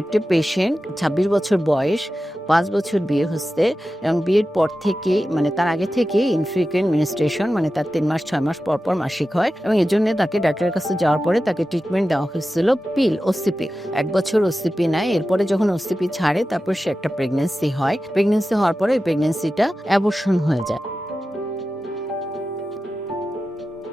একটা পেশেন্ট ছাব্বিশ বছর বয়স, পাঁচ বছর বিয়ে হচ্ছে এবং বিয়ের পর থেকে মানে তার আগে থেকে ইনফ্রিকুয়েন্ট মিনিস্ট্রেশন মানে তার তিন মাস, ছয় মাস পর পর মাসিক হয় এবং এর জন্য তাকে ডাক্তারের কাছে যাওয়ার পরে তাকে ট্রিটমেন্ট দেওয়া হয়েছিল পিল ওসিপি এক বছর ওসিপি নেয়, এরপরে যখন ওসিপি ছাড়ে, তারপর সে একটা প্রেগনেন্সি হয়। প্রেগনেন্সি হওয়ার পরে ওই প্রেগনেন্সিটা অ্যাবর্শন হয়ে যায়।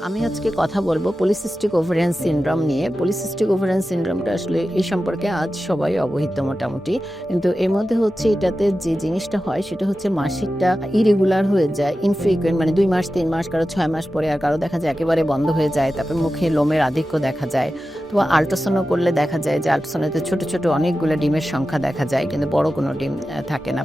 আমি আজকে কথা বলব পলিসিস্টিক ওভারিয়ান সিনড্রোম নিয়ে। পলিসিস্টিক ওভারিয়ান সিনড্রোমটা আসলে এই সম্পর্কে আজ সবাই অবহিত মোটামুটি। কিন্তু এর মধ্যে হচ্ছে এটাতে যে জিনিসটা হয়, সেটা হচ্ছে মাসিকটা ইরেগুলার হয়ে যায় ইনফ্রিকুয়েন্ট মানে দুই মাস, তিন মাস, কারও ছয় মাস পরে আর কারও দেখা যায় একেবারে বন্ধ হয়ে যায়, তারপর মুখে লোমের আধিক্য দেখা যায়। তো আল্ট্রাসাউন্ড করলে দেখা যায় যে আল্ট্রাসাউন্ডে ছোট ছোট অনেকগুলো ডিমের সংখ্যা দেখা যায়, কিন্তু বড় কোনো ডিম থাকে না,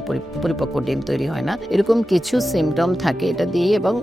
পরি- পরিপক্ক ডিম তৈরি হয় না। এরকম কিছু সিমটম থাকে এটা দিয়ে এবং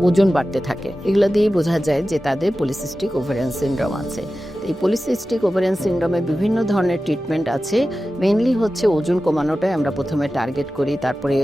ওজন বাড়তে থাকে। এগুলো দিয়ে বোঝা যায় যে তাদের পলিসিস্টিক ওভারিয়ান সিন্ড্রোম আছে। এই পলিসিস্টিক ওভারিয়ান সিনড্রোমে বিভিন্ন ধরনের ট্রিটমেন্ট আছে। মেইনলি হচ্ছে ওজন কমানোটাই আমরা প্রথমে টার্গেট করি। তারপরে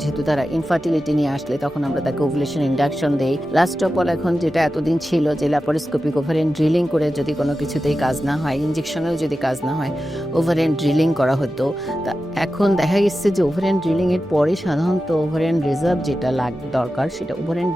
যেহেতু তারা ইনফার্টিলিটি নিয়ে আসলে তখন আমরা তাকে ওভুলেশন ইন্ডাকশন দেই। লাস্ট অফ অল এখন যেটা এতদিন ছিল যে ল্যাপারোস্কোপিক ওভারিয়ান ড্রিলিং করে যদি কোনো কিছুতেই কাজ না হয় ইঞ্জেকশনেও যদি কাজ না হয় ওভারিয়ান ড্রিলিং করা হতো। তা এখন দেখা গেছে যে ওভারিয়ান ড্রিলিং এর পরে সাধারণত ওভারিয়ান রিজার্ভ যেটা লাগ, দরকার সেটা ওভারিয়ান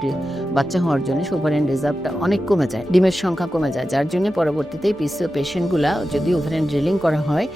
বাচ্চা হওয়ার জন্য ওভারিয়ান রিজার্ভটা অনেক কমে যায়। ডিমের সংখ্যা কমে যায়। যার জন্য পরবর্তীতে পিসিও পেশেন্টগুলা যদি ওভারেন ড্রিলিং করা হয়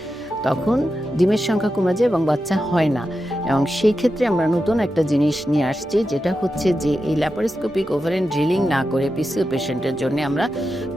তখন ডিমের সংখ্যা কমে যায় এবং বাচ্চা হয় না। এবং সেই ক্ষেত্রে আমরা নতুন একটা জিনিস নিয়ে আসছি, যেটা হচ্ছে যে এই ল্যাপারোস্কোপিক ওভারিয়ান ড্রিলিং না করে পিসিও পেশেন্টের জন্য আমরা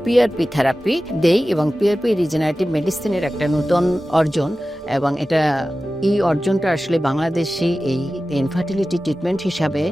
পিআরপি থেরাপি দেই এবং পিআরপি রিজেনারেটিভ মেডিসিনের একটা নতুন অর্জন এবং এটা, এই অর্জনটা আসলে বাংলাদেশে এই ইনফার্টিলিটি ট্রিটমেন্ট হিসাবে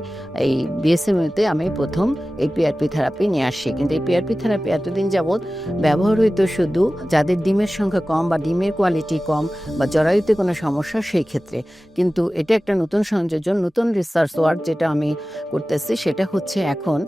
এই বিএসএমইতে আমি প্রথম এই পিআরপি থেরাপি নিয়ে আসি কিন্তু এই পিআরপি থেরাপি এতদিন যাবৎ ব্যবহার হইতো শুধু যাদের ডিমের সংখ্যা কম বা ডিমের কোয়ালিটি কম বা জরায়ুতে কোনো সমস্যা সেই ক্ষেত্রে। কিন্তু এটা একটা নতুন সংযোজন, নতুন রিসার্চ ওয়ার্ক যেটা আমি করতেছি সেটা হচ্ছে এখন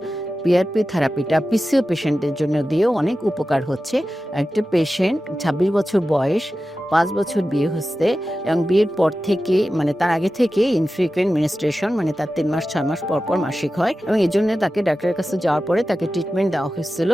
পিআরপি থেরাপিটা পিসিও পেশেন্টের জন্য দিয়েও অনেক উপকার হচ্ছে। একটা পেশেন্ট ছাব্বিশ বছর বয়স, পাঁচ বছর বিয়ে হচ্ছে এবং বিয়ের পর থেকে মানে তার আগে থেকে ইনফ্রিকুয়েন্ট মিনিস্ট্রেশন মানে তার তিন মাস, ছয় মাস পর পর মাসিক হয় এবং এই জন্য তাকে ডাক্তারের কাছে যাওয়ার পরে তাকে ট্রিটমেন্ট দেওয়া হয়েছিল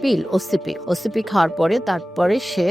পিল ওসিপি ওসিপি খাওয়ার পরে তারপরে সে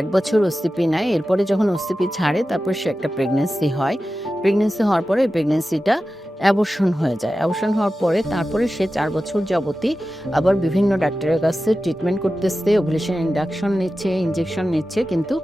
এক বছর ওসিপি নেয়। এরপরে যখন ওসিপি ছাড়ে, তারপর সে একটা প্রেগনেন্সি হয়। প্রেগনেন্সি হওয়ার পরে প্রেগনেন্সিটা অ্যাবর্শন হয়ে যায়। অ্যাবর্শন হওয়ার পরে তারপরে সে চার বছর যাবতই আবার বিভিন্ন ডাক্তারের কাছে ট্রিটমেন্ট করতেছে ওভুলেশন ইন্ডাকশন নিচ্ছে ইঞ্জেকশন নিচ্ছে, কিন্তু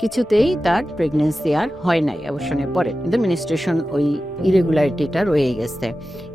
কিছুতেই তার প্রেগনেন্সি আর হয় নাই অ্যাবর্শনের পরে। কিন্তু মিনিস্ট্রেশন ওই ইরেগুলারিটিটা রয়ে গেছে।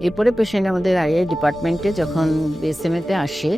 এরপরে পেশেন্ট আমাদের আইআই ডিপার্টমেন্টে যখন বিএসএমএতে আসে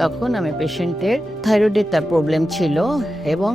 তখন আমি পেশেন্টের থাইরয়েডের তার প্রবলেম ছিল এবং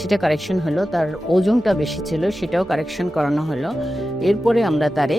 সেটা কারেকশন হলো, তার ওজনটা বেশি ছিল, সেটাও কারেকশন করানো হলো। এরপরে আমরা তারে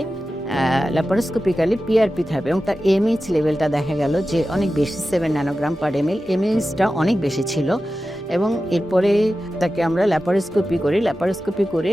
ল্যাপারোস্কোপিক্যালি পিআরপি থাকবে এবং তার এমএইচ লেভেলটা দেখা গেল যে অনেক বেশি সেভেন ন্যানোগ্রাম পার এমএল এমএইচটা অনেক বেশি ছিল। এবং এরপরে তাকে আমরা ল্যাপারোস্কোপি করি। ল্যাপারোস্কোপি করে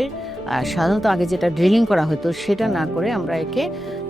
সাধারণত আগে যেটা ড্রিলিং করা হতো, সেটা না করে আমরা একে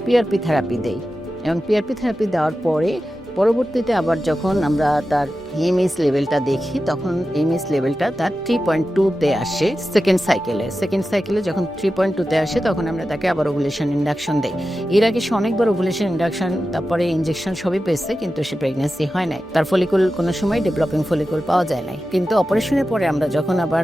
পিআরপি থেরাপি দেই। এবং পিআরপি থেরাপি দেওয়ার পরে পরবর্তীতে আবার যখন আমরা তার এমএস লেভেলটা দেখি, তখন এমএস লেভেলটা তার থ্রি পয়েন্ট টুতে আসে সেকেন্ড সাইকেলে সেকেন্ড সাইকেলে যখন থ্রি পয়েন্ট টুতে আসে, তখন আমরা তাকে আবার ওভুলেশন ইন্ডাকশন দেই। এর আগে সে অনেকবার ওভুলেশন ইন্ডাকশন তারপরে ইঞ্জেকশন সবই পেয়েছে, কিন্তু সে প্রেগনেন্সি হয় নাই। তার ফলিকুল কোনো সময় ডেভেলপিং ফলিকুল পাওয়া যায় নাই। কিন্তু অপারেশনের পরে আমরা যখন আবার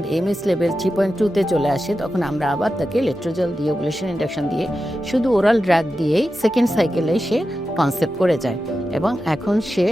এমএস লেভেল থ্রি পয়েন্ট টুতে চলে আসে, তখন আমরা আবার তাকে লেট্রোজেল দিয়ে ওভুলেশন ইন্ডাকশন দিয়ে শুধু ওরাল ড্রাগ দিয়েই সেকেন্ড সাইকেলে সে কনসেপ্ট করে যায়। এবং এখন সে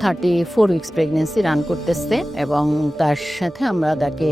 thirty four weeks pregnancy run করতেছে এবং তার সাথে আমরা তাকে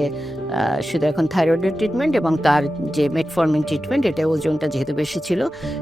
শুধু এখন থাইরয়েডের ট্রিটমেন্ট এবং তার যে মেটফর্মিন ট্রিটমেন্ট এটা ওজনটা যেহেতু বেশি ছিল,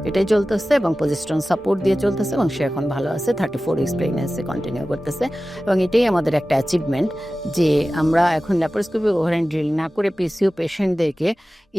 এটাই চলতেছে এবং পজিস্ট্রন সাপোর্ট দিয়ে চলতেছে এবং সে এখন ভালো আছে thirty four weeks pregnancy continue করতেছে এবং এটাই আমাদের একটা অ্যাচিভমেন্ট যে আমরা এখন ল্যাপারোস্কোপি ওভারেন ড্রিল না করে পিসিও পেশেন্টদেরকে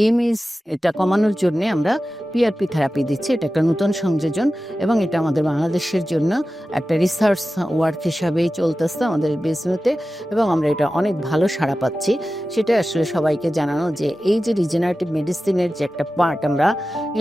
ইমিস এটা কমানোর জন্য আমরা পিআরপি থেরাপি দিচ্ছি, এটা একটা নতুন সংযোজন এবং এটা আমাদের বাংলাদেশের জন্য একটা রিসার্চ ওয়ার্ক হিসাবেই চলতেছে আমাদের বিজনেসে এবং আমরা এটা অনেক ভালো সাড়া পাচ্ছি। সেটা আসলে সবাইকে জানানো যে এই যে রিজেনারেটিভ মেডিসিনের যে একটা পার্ট আমরা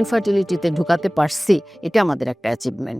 ইনফার্টিলিটিতে ঢুকাতে পারছি, এটা আমাদের একটা অ্যাচিভমেন্ট